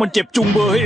มันเจ็บจุงเบย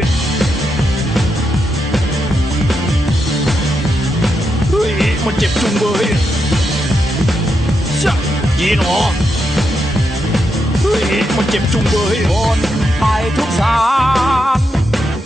เฮ้ยมันเจ็บจุงเบยช่ะยีหนอเฮ้ยมันเจ็บจุงเบยวนไปทุกสาร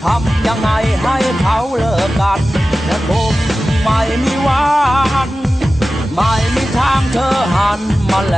ทำยังไงให้เขาเลิกกันแต่ผมไม่มีวัน ไม่มีทางเธอหันมาแล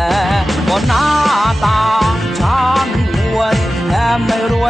ก็หน้า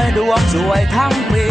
วยดวงสวยทั้งปี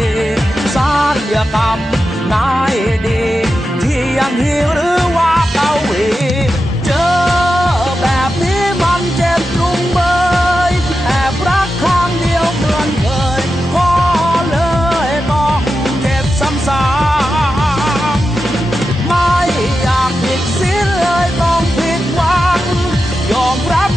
สร้างยกรรมนายดี ที่ยังหิว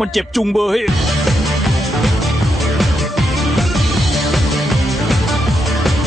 มันเจ็บจุงเบอย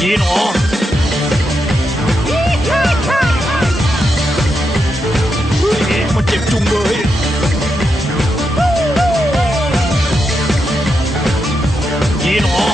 ยีหนอมันเจ็บจุงเบยยีหนอ